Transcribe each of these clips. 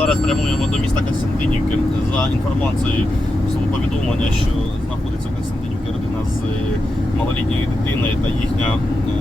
Зараз прямуємо до міста Константинівки. За інформацією було повідомлення, що знаходиться в Константинівці родина з е, малолітньою дитиною та їхня е,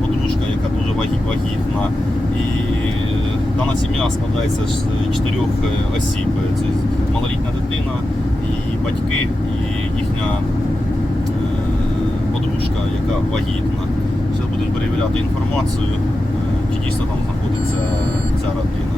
подружка, яка дуже вагітна. І е, дана сім'я складається з чотирьох осіб. Це малолітня дитина, і батьки, і їхня подружка, яка вагітна. Зараз будемо перевіряти інформацію, чи дійсно там знаходиться ця родина.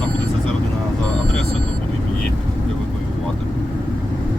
Знаходиться ця родина за адресою, то будемо її евакуювати.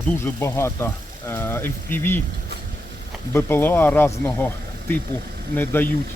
дуже багато е, FPV, БПЛА різного типу не дають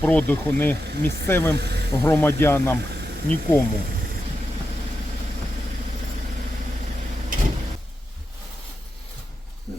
продиху ні місцевим громадянам, нікому. Не?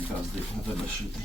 Якраз дих на тебе шитий.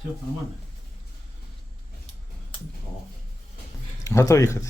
Все, нормально? Готов їхати?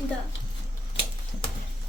Да.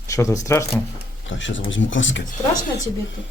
Що тут страшно? Так, сейчас возьму каски. Страшно тебе тут?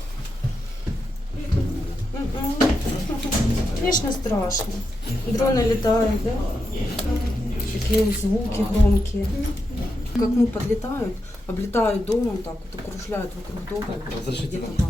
М-м. Конечно, страшно. Дроны летают, да? Такие звуки громкие. Как мы подлетают, облетают домом так, вот окружляют вокруг дома. Где-то там.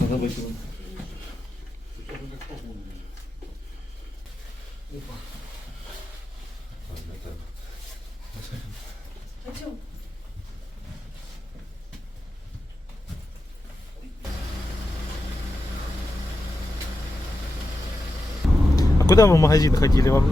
А куда вы в магазин ходили? Вам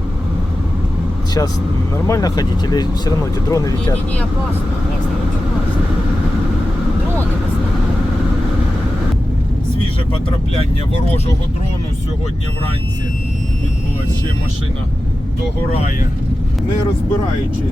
сейчас нормально ходить или все равно эти дроны летят? Не-не-не, опасно. Опасно. Дроны в основном. Свіже потрапляння ворожого дрону сьогодні вранці відбулося. Ще машина догорає. Не розбираючи,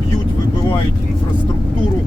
б'ють, вибивають інфраструктуру,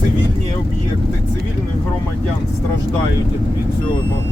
цивільні об'єкти, цивільних громадян страждають від цього.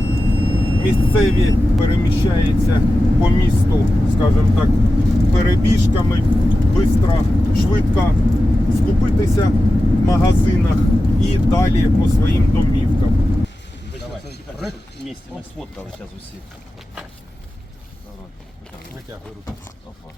Місцеві переміщаються по місту, скажімо так, перебіжками, швидко, швидко скупитися в магазинах і далі по своїм домівкам. Вместе ми сфоткали зараз усі. Витягуй руки. Опа.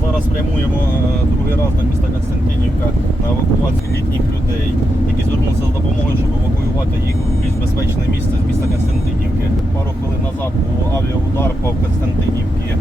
Зараз прямуємо е, другий раз на місто Константинівка на евакуацію літніх людей, які звернулися з допомогою, щоб евакуювати їх в більш безпечне місце з міста Константинівки. Пару хвилин назад був авіаудар по Константинівці.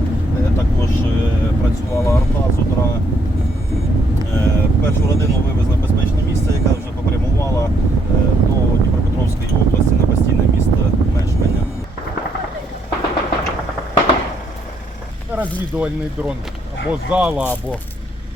Розвідувальний дрон або зала, або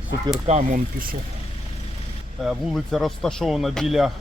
суперкам он пішов. Е, Вулиця розташована біля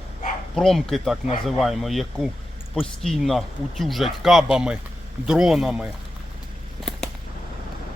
промки, так називаємо, яку постійно утюжать кабами, дронами.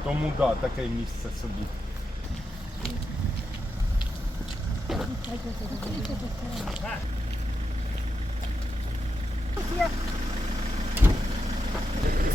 Тому да, таке місце собі.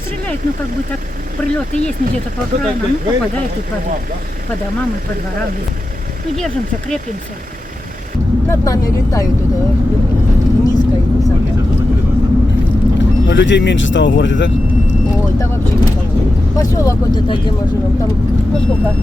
Стреляют, ну как бы так прилеты есть, но где-то по ну попадают и по, по домам, и по дворам. есть. Ну держимся, крепимся. Над нами летают туда, низко и высоко. Ну, людей меньше стало в городе, да? Ой, да вообще никого. Поселок вот это, где мы живем, там, ну сколько,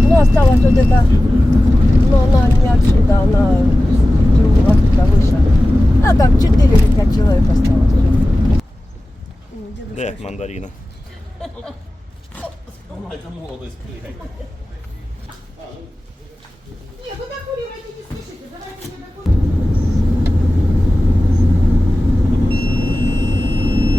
ну осталось вот это, но она не отсюда, она другого туда выше. А как 4 или 5 человек осталось. 너무 알잖아, 너도 스프링.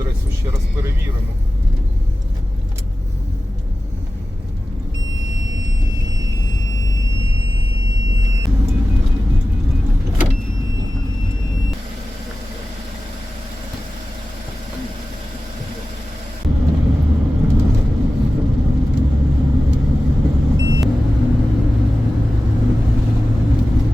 Адресу ще раз перевіримо.